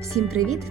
Всім привіт!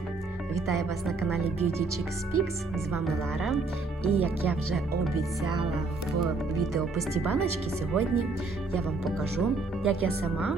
Вітаю вас на каналі Beauty Chick Speaks. З вами Лара. І як я вже обіцяла в відео постібаночки, сьогодні я вам покажу, як я сама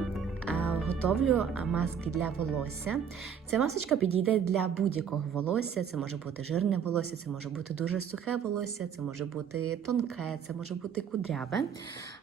готовлю маски для волосся. Ця масочка підійде для будь-якого волосся. Це може бути жирне волосся, це може бути дуже сухе волосся, це може бути тонке, це може бути кудряве.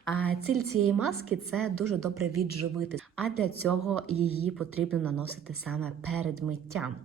А ціль цієї маски це дуже добре відживити. А для цього її потрібно наносити саме перед миттям.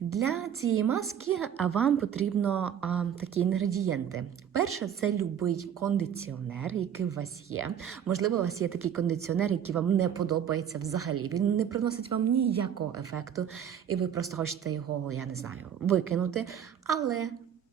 Для цієї маски вам потрібно а, такі інгредієнти. Перше, це любий кондиціонер, який у вас є. Можливо, у вас є такий кондиціонер, який вам не подобається взагалі. Він не приносить вам ніякого ефекту, і ви просто хочете його, я не знаю, викинути. Але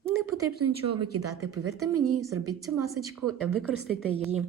не потрібно нічого викидати. Повірте мені, зробіть цю масочку, використайте її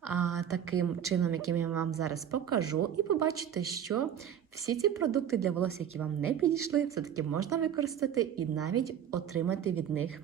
а, таким чином, яким я вам зараз покажу, і побачите, що всі ці продукти для волосся, які вам не підійшли, все-таки можна використати і навіть отримати від них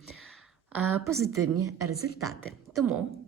позитивні результати. Тому.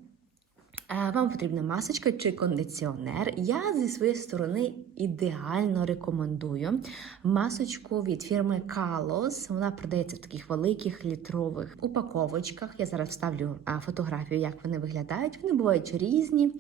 Вам потрібна масочка чи кондиціонер. Я зі своєї сторони ідеально рекомендую масочку від фірми Kalos. Вона продається в таких великих літрових упаковочках. Я зараз вставлю фотографію, як вони виглядають. Вони бувають різні.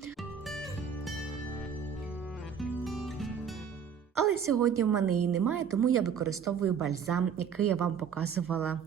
Але сьогодні в мене її немає, тому я використовую бальзам, який я вам показувала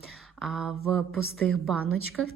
в пустих баночках.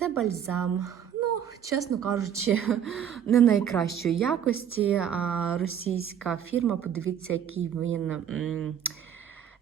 Це бальзам, ну, чесно кажучи, не найкращої якості. А російська фірма, подивіться, який він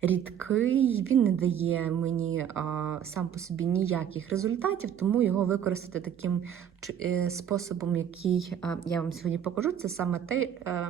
рідкий. Він не дає мені сам по собі ніяких результатів, тому його використати таким е, способом, який я вам сьогодні покажу. Це саме те, е,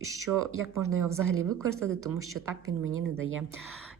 що як можна його взагалі використати, тому що так він мені не дає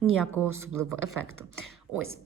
ніякого особливого ефекту. Ось.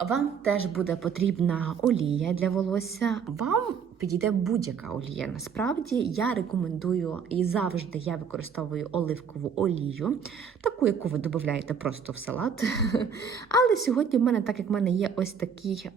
Вам теж буде потрібна олія для волосся. Вам підійде будь-яка олія. Насправді я рекомендую і завжди я використовую оливкову олію, таку, яку ви додаєте просто в салат. Але сьогодні в мене, так як в мене є ось такий,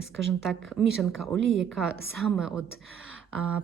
скажімо так, мішанка олії, яка саме от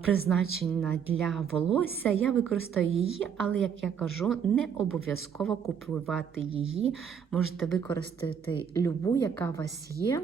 призначена для волосся, я використаю її, але як я кажу, не обов'язково купувати її. Можете використати любу, яка у вас є.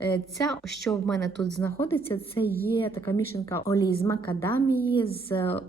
Е, Ця, що в мене тут знаходиться, це є така мішанка олій з макадамії, з е,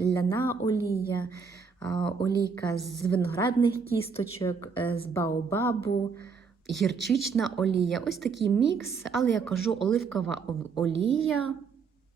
ляна олія, е, олійка з виноградних кісточок, е, з баобабу. Гірчична олія, ось такий мікс, але я кажу, оливкова олія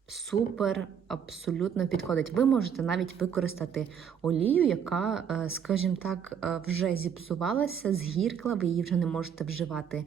супер, абсолютно підходить. Ви можете навіть використати олію, яка, е, скажімо так, е, вже зіпсувалася, згіркла, ви її вже не можете вживати.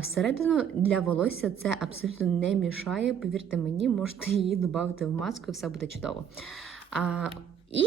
Всередину для волосся це абсолютно не мішає. Повірте мені, можете її додати в маску, і все буде чудово. А, і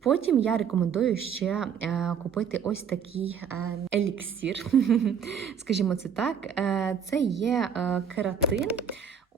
Потім я рекомендую ще е, купити ось такий еліксір, скажімо це так. Це є кератин.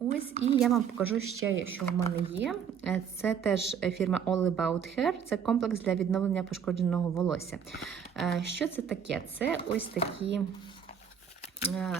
Ось, і я вам покажу ще, що в мене є. Е, Це теж фірма All About Hair. Це комплекс для відновлення пошкодженого волосся. Е, Що це таке? Це ось такі. е,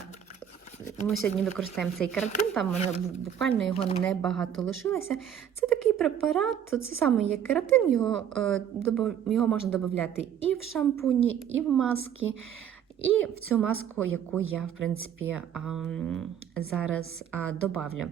Ми сьогодні використаємо цей кератин, там мене буквально його небагато лишилося. Це такий препарат, це саме є кератин, його, е, його можна додати і в шампуні, і в маски. І в цю маску, яку я, в принципі, зараз добавлю.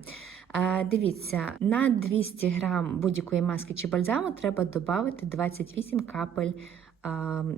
Дивіться, на 200 грам будь-якої маски чи бальзаму треба додати 28 капель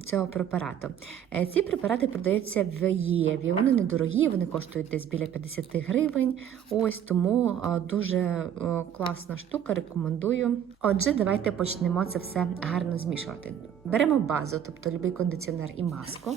цього препарату. Е, Ці препарати продаються в Єві. Вони недорогі, вони коштують десь біля 50 гривень. Ось тому дуже е, класна штука, рекомендую. Отже, давайте почнемо це все гарно змішувати. Беремо базу, тобто любий кондиціонер і маску,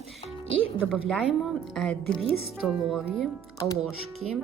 і додаємо 2 столові ложки.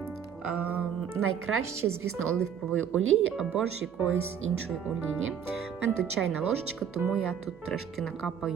е, Найкраще, звісно, оливкової олії або ж якоїсь іншої олії. У мене тут чайна ложечка, тому я тут трошки накапаю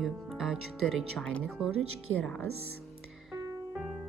4 чайних ложечки. Раз,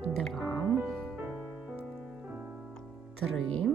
два, три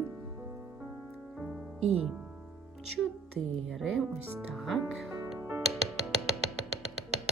і чотири. Ось так.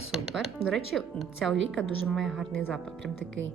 Супер. До речі, ця олійка дуже має гарний запах. Прям такий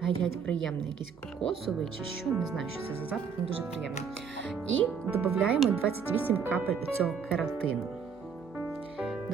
геть-геть приємний, якийсь кокосовий чи що, не знаю, що це за запах, він дуже приємний. І додаємо 28 капель цього кератину.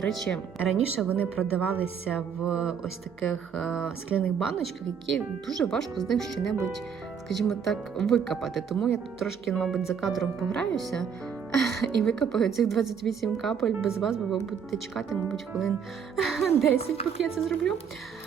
До речі, раніше вони продавалися в ось таких е, скляних баночках, які дуже важко з них щонебудь, скажімо так, викопати. Тому я тут трошки, мабуть, за кадром пограюся і викопаю цих 28 капель без вас, бо ви будете чекати, мабуть, хвилин 10, поки я це зроблю.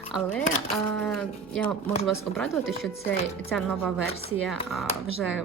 Але е, я можу вас обрадувати, що це, ця нова версія а, вже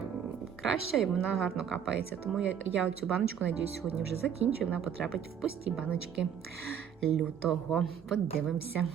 краща і вона гарно капається. Тому я, я цю баночку, надіюсь, сьогодні вже закінчу. і Вона потрапить в пусті баночки лютого. Подивимося.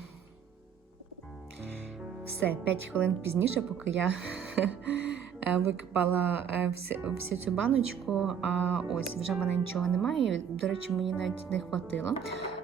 Все, 5 хвилин пізніше, поки я е, викопала е, всю цю баночку. А ось вже вона нічого немає. До речі, мені навіть не хватило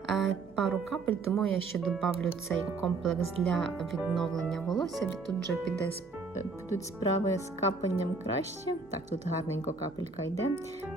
е, пару капель, тому я ще добавлю цей комплекс для відновлення волосся. Тут вже піде підуть справи з капанням краще. Так, тут гарненько капелька йде.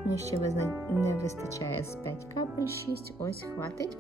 Мені ще не вистачає з 5 капель, 6, ось хватить.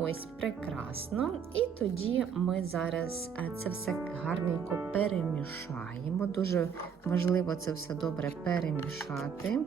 Ось прекрасно. І тоді ми зараз е, це все гарненько перемішаємо. Дуже важливо це все добре перемішати,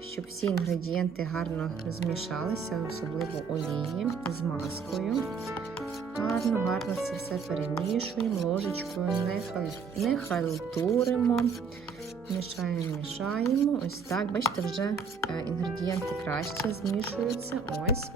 щоб всі інгредієнти гарно змішалися, особливо олії з маскою. Гарно, гарно це все перемішуємо, ложечкою не, хал- не халтуримо. Мішаємо, мішаємо. Ось так. Бачите, вже е, інгредієнти краще змішуються. Ось.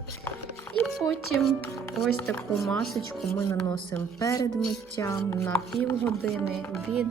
І потім ось таку масочку ми наносимо перед миттям на півгодини від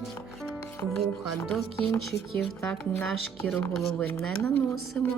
вуха до кінчиків. Так, на шкіру голови не наносимо,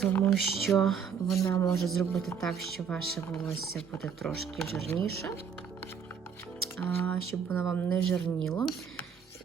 тому що вона може зробити так, що ваше волосся буде трошки жирніше, щоб воно вам не жирніло.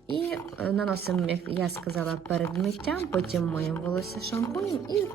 І е, наносимо, як я сказала, перед миттям, потім миємо волосся шампунем і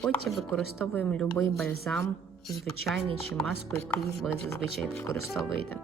потім використовуємо будь-який бальзам, звичайний чи маску, яку ви зазвичай використовуєте.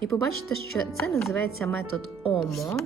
І побачите, що це називається метод ОМО,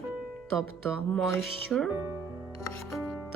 тобто moisture,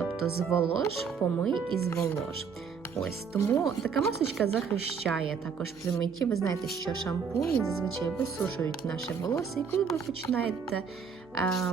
тобто зволож, помий і зволож. Ось тому така масочка захищає також при митті. Ви знаєте, що шампуні зазвичай висушують наше волосся, і коли ви починаєте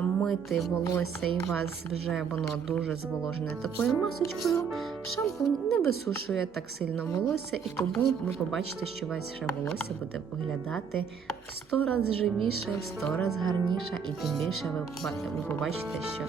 мити волосся, і вас вже воно дуже зволожене такою масочкою, шампунь не висушує так сильно волосся, і тому ви побачите, що ваше волосся буде виглядати в 100 разів живіше, в 100 разів гарніше, і тим більше ви, побачите, що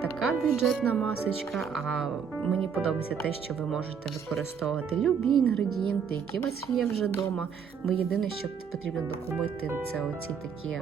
така бюджетна масочка. А мені подобається те, що ви можете використовувати любі інгредієнти, які у вас є вже вдома. Бо єдине, що потрібно докупити, це оці такі,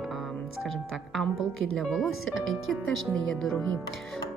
скажімо так, ампулки для волосся, які теж не є дорогі.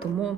Тому.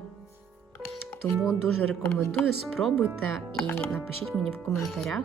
Тому дуже рекомендую, спробуйте і напишіть мені в коментарях,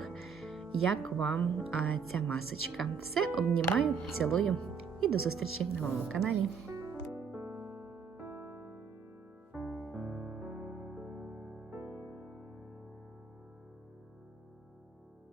як вам а, ця масочка. Все, обнімаю, цілую і до зустрічі на моєму каналі.